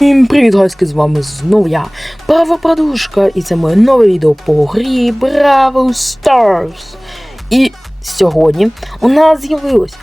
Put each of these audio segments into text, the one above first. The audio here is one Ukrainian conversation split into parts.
Всім привіт, гайськи, з вами знову я, Права Продушка, і це моє нове відео по грі Бравл Stars. І сьогодні у нас з'явилось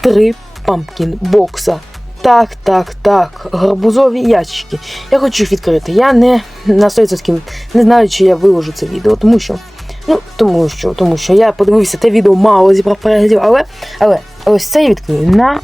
три пампкін бокса. Так, так, так, гарбузові ящики. Я хочу їх відкрити. Я не на 100% не знаю, чи я виложу це відео, тому що. Ну, тому що, тому що я подивився те відео мало зібрав переглядів, але, але ось це я відкрию на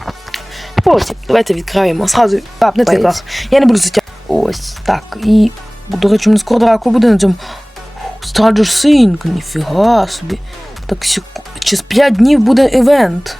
Потім давайте відкриємо зразу а, на циклах. Я не буду затягувати. Ось так. І, до речі, у нас скоро драка буде на цьому. Stranger Sync, ніфіга собі. Так сьо- через 5 днів буде івент.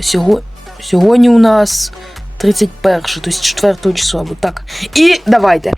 Сього... Сьогодні у нас 31, тобто 4 числа. Так. І давайте.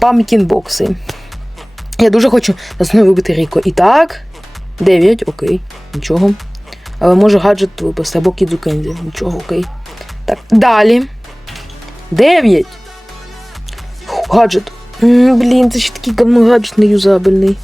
Pumpkin бокси. Я дуже хочу знову вибити Ріко. І так. 9, окей, нічого. Але може гаджет випасти або Кідзукензі. Нічого, окей. Так, далі. 9. Гаджет. М, Блін, це ще такий гаджет неюзабельний.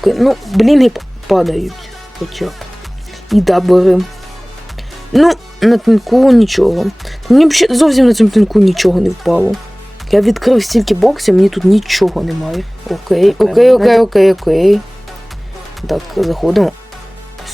Окей, Ну, блін, і падають. Хоча б. І дабери. Ну, на тинку нічого. Мені зовсім на цьому тинку нічого не впало. Я відкрив стільки боксів, мені тут нічого немає. Окей, окей, окей, окей, окей. Так, заходимо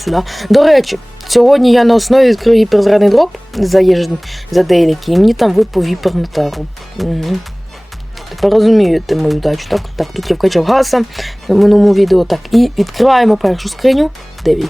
сюди. До речі, сьогодні я на основі відкрив гіперзарядний дроп за єждень, за дейліки, і мені там випав гіпернатару. Угу. Тепер розумієте мою дачу, так? Так, тут я вкачав гаса в минулому відео. Так, і відкриваємо першу скриню. 9.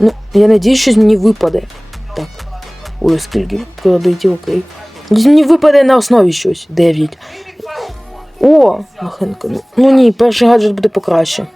Ну, я надіюсь, щось мені випаде. Так. Ой, скільки кредитів, окей. Мені випаде на основі щось. 9. О, нахинка. Ну, ну ні, перший гаджет буде покраще.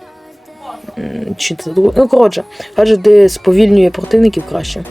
Чи це? Ну, коротше, гаджет, де сповільнює противників краще.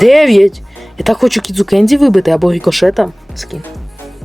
9. Я так хочу Кідзукензі вибити або рікошета скін.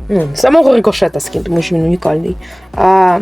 Ну, самого рикошета скін, тому що він унікальний. А.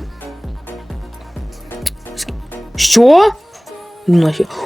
Що?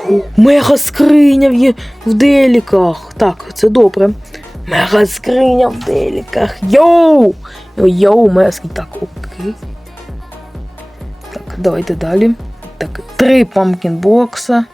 О, Мега скриня в, є- в деліках. Так, це добре. Мега скриня в деліках. Йоу! Йоу, мега скриня. Так, окей. Так, давайте далі. Так, три бокса.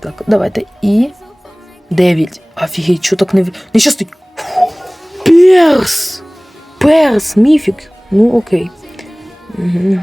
Так, давайте і. Дев'ять. Офігеть, що так не. Не щастить. Перс! Перс, міфік. Ну, окей. Угу.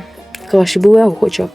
Краще би хоча б.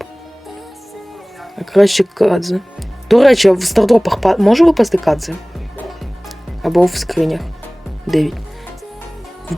А краще кадзе. До речі, в стардропах па- може випасти кадзе? Або в скринях. Дев'ять.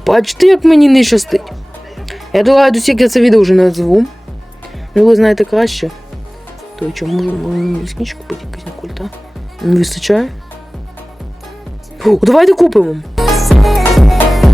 Бачите, як мені не щастить. Я думаю, як я це відео вже назву. Ну, ви знаєте краще. То що, може, мені скіч купити якийсь на культа? Не вистачає? О, давайте купимо.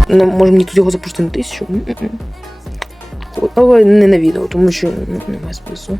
Ну, може мені тут його запустити на тисячу? Але не на відео, тому що ну, немає смислу.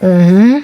Угу.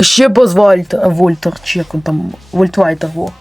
Ще позвольте, Вольтер, чи як він там, Вольтвайтер, во.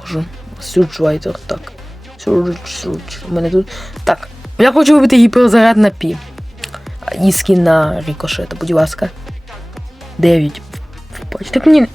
Боже, Сюрджвайтер, так. Сюрдж, Сюрдж. У мене тут. Так, я хочу вибити гіперзаряд на пі. І скін на рікошета, будь ласка. 9. Бачите, мені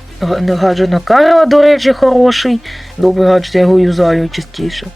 гаджет на Карла, до речі, хороший. Добрий гаджет, я його юзаю частіше.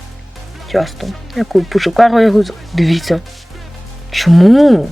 Часто. Я коли пишу Карла, я його юзаю. Дивіться. Чому?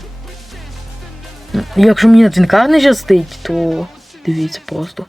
Ну, Якщо мені на твінках не щастить, то дивіться просто.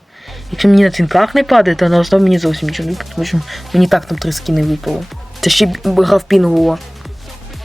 Якщо мені на твінках не падає, то на основі мені зовсім нічого не випадає, тому що мені так там три скіни випало. Це ще гра в пінгова.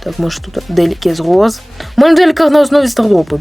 Так, може тут деліки з роз. У мене в на основі стардропи.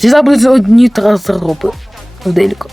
Ці забудуть одні три стардропи. В деліках.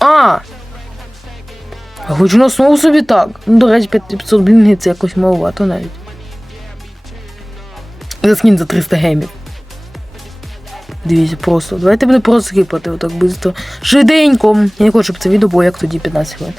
А! Я хочу на основу собі так. Ну, до речі, 500 блін, це якось маловато навіть. За скін за 300 гемів. Дивіться, просто. Давайте буде просто скипати отак швидко. Швиденько. Я не хочу, щоб це відео було як тоді 15 хвилин.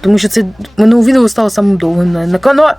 Тому що це у відео стало самим довгим на, на каналі.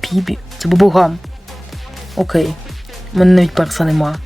Пібі. Це бабугам. Окей. У мене навіть перса нема.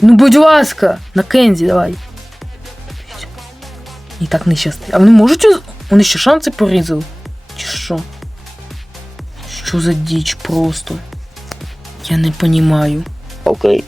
Ну, будь ласка, на Кензі, давай. І так не щастить. А вони можуть. Вони ще шанси порізали? Чи що? Що за діч просто? Я не понімаю. Окей.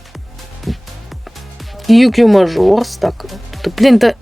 UQ Majors, так. То, блін, та...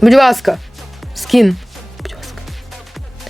Будь ласка, скін.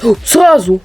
О, сразу!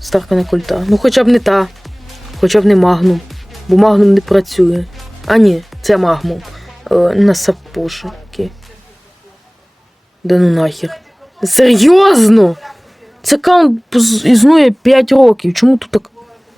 Ставка на культа. Ну хоча б не та. Хоча б не магнум. Бо магнум не працює. А ні, це магнум. Е, на сапошики. Да ну нахер. Серйозно? Це аккаунт поз- існує 5 років. Чому тут так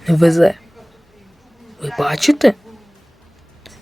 не везе? Ви бачите?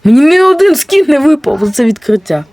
Мені ні один скін не випав за це відкриття.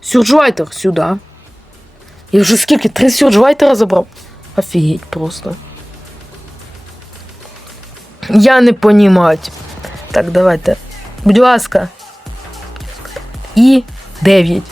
Сюрджвайтер сюди. Я вже скільки? Три сюрджвайтера забрав. Офігеть просто. Я не понімаю. Так, давайте. Будь ласка. І 9.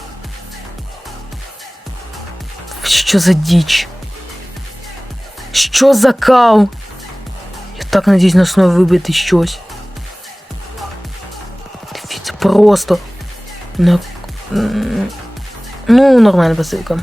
Що за діч? Що за кал? Я так надіюсь на основі вибити щось. Дивіться, просто. Ну, нормальна посилка.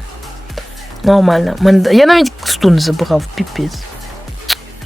Нормально. Мене... Я навіть стун не забрав, піпець.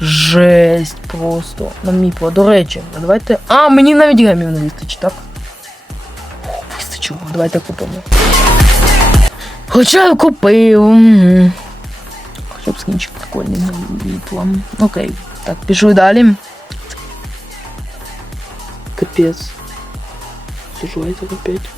Жесть просто. На міпла. До речі, а давайте. А, мені навіть гемів не вистачить, так? О, Вистачило, давайте купимо. Хоча я купив. Угу. Хоча б скінчик прикольний на міпла. Окей. Так, пішли далі. Капець. Сужайте опять.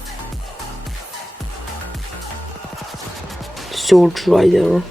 Surge Rider.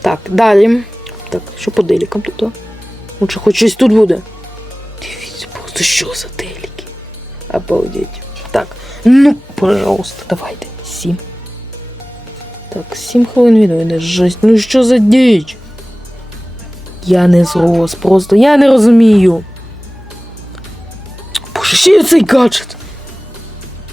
Так, далі. Так, що по делікам тут? а? Лучше хоч щось тут буде. Дивіться, просто що за деліки. Обалдеть. Так, ну, пожалуйста, давайте. Сім. Так, сім хвилин відео йде. Жесть. Ну що за діч? Я не зрос, просто я не розумію. Боже, ще цей гаджет.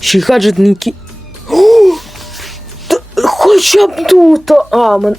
Й гаджет не кі... О! Та Хоча б тут. А, мен...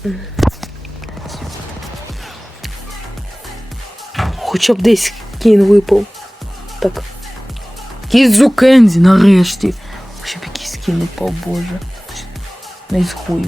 Хоча б десь кін випав. Так. Кізу Кензі, нарешті. Щоб якийсь кін випав, боже. Не з хую.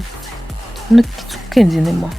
Ну, Кізу Кензі нема.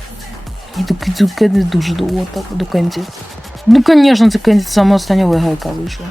І до Кізу Кензі дуже довго так, до Кензі. Ну, звісно, це Кензі саме остання лего, вийшла.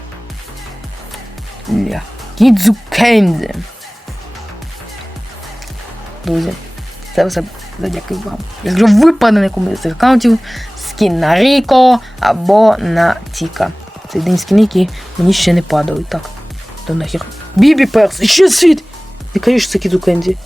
Ля. Кідзу Кензі. Друзі, це все задякую вам. Якщо випаде на з цих аккаунтів, скін на Ріко або на Тіка. Це єдині скіни, які мені ще не падали. Так, то нахер. Бібі Перс, ще світ! Кажеш, що це Кідзу Кензі.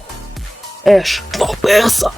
Еш, два перса.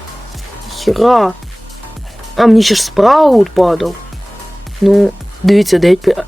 Хіра. А мені ще ж справа падав. Ну, дивіться, 9 пер...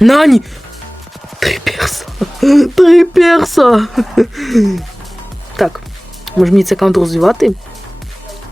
Нані! Три перса. Три перса. Так, може мені цей аккаунт розвивати?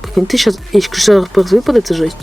Прикинь, ти щас, якщо ще перс випаде, це жесть.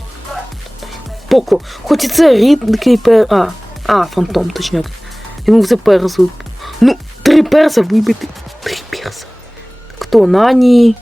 Поко, хоч і це рідкий пер... А, а, фантом, точняк. Йому це перс вип... Ну, три перса вибити. Три перса. Хто? Нані...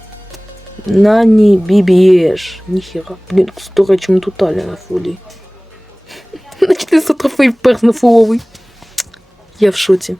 Нані Бібієш. Ніхера. Блін, до речі, ми тут Таля на фулі. На 400 трофеїв перс на фуловий. Я в шоці.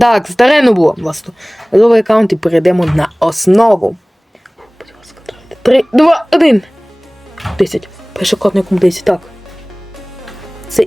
Так, старе не було. Власне. Новий аккаунт і перейдемо на основу. Будь ласка, давайте. Три, два, один. Десять. Якому 10. Так. Це,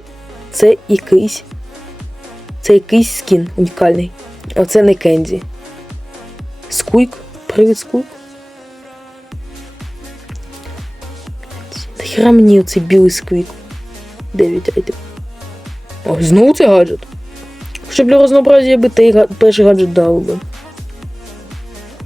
це якийсь. Це якийсь скін унікальний. А це не Кензі. Скуйк. Привіт, Скуйк. Нахера мені оцей білий сквік. Дев'ять, айди. О, знову цей гаджет. Щоб для разнообразия би той га- перший гаджет дав би.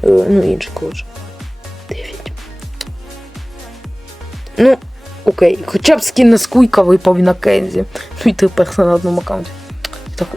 Е, ну, інший коротше. Дев'ять. Ну, окей. Хоча б скін на скуйка випав на Кензі. Ну і три перса на одному аккаунті. Так.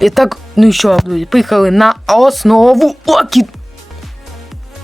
І так, ну і що, друзі, поїхали на основу. Окі!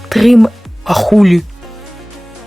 Три м... А хулі.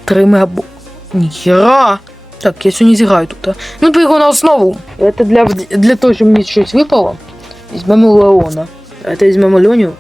Три мегабо... Ніхера! Так, я сьогодні зіграю тут. Ну, поїхав на основу. Це для, для того, щоб мені щось випало. Візьмемо Леона. Давайте візьмемо Льоню.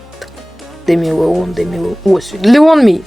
Де мій Леон, де мій Леон? Ось. Леон мій.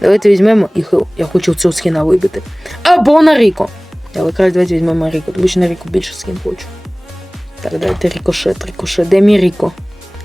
Давайте візьмемо і. Я хочу цього скіна вибити. Або на Ріко. Але краще давайте візьмемо Ріко, тому що на Ріко більше скін хочу. Так, давайте рікошет, рікошет. Де мій Ріко?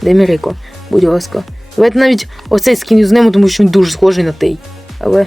Де мій Ріко? Будь ласка. Давайте навіть оцей скін візьмемо, тому що він дуже схожий на той. Але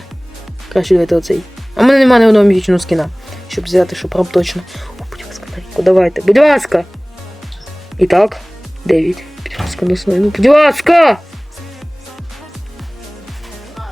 краще давайте оцей. А в мене немає ні одного міфічного скіна, щоб взяти, щоб прям точно. О, будь ласка, на давайте. Будь ласка. І так, 9. Будь ласка, на основі. Ну, будь ласка!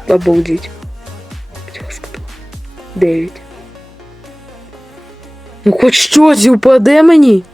Обалдеть. Будь ласка, 9. Ну хоч щось упаде мені.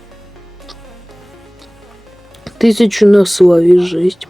Тисячу на славі жесть,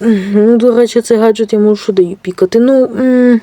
Ну, до речі, цей гаджет я можу даю пікати. Ну.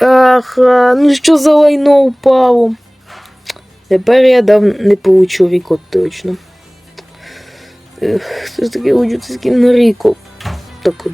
Бляха, ну що за лайно упало? Тепер я дав не получу Ріко точно. Ех, ж таке це на Ріко. Так,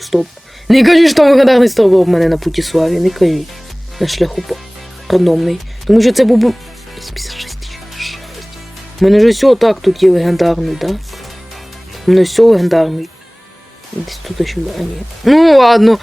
стоп. Не кажіть, що там легендарний стовбур в мене на путі славі, не кажіть. На шляху рандомний. Тому що це був би 56 тисяч. У мене ж все так тут є легендарний, так? Мене все легендарний. Десь тут ще. А, ні. Ну ладно.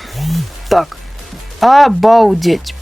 Так. Обалдеть.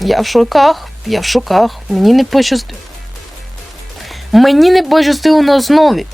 Я в шоках. Я в шоках. Мені не пощастило. Мені не пощастило на основі,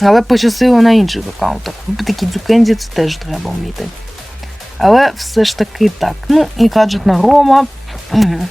але пощастило на інших аккаунтах. Такі дзукензі це теж треба вміти. Але все ж таки так. Ну, і гаджет на грома. Угу.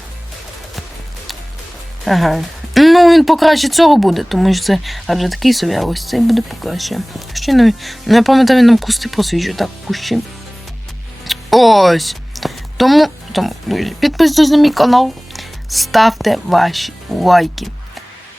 Ага. Ну, він покраще цього буде, тому що це гаджет такий собі, а ось цей буде покраще. Ще не. Ну, я пам'ятаю, він нам кусти просвічує. Так, кущі. Ось. Тому, тому, друзі, підписуйтесь на мій канал, ставте ваші лайки.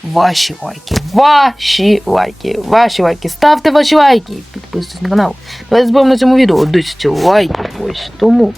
Ваші лайки. Ваші лайки. Ваші лайки. Ставте ваші лайки. Підписуйтесь на канал. Давайте зберемо на цьому відео 10 лайків. Ось тому.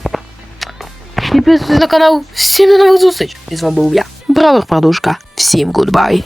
Підписуйтесь на канал. Всім до нових зустріч. І з вами був я. Бравер Продушка. Всім гудбай.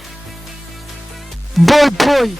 Бай-бай!